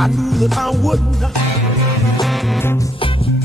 I knew that I would not.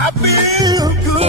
I feel good.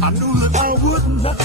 I knew that I would not.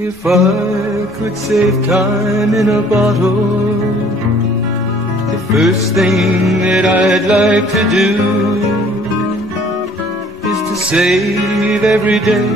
If I could save time in a bottle, the first thing that I'd like to do is to save every day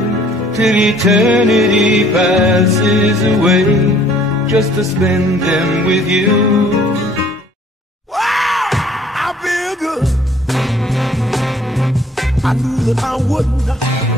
till eternity passes away, just to spend them with you. I knew that I would not.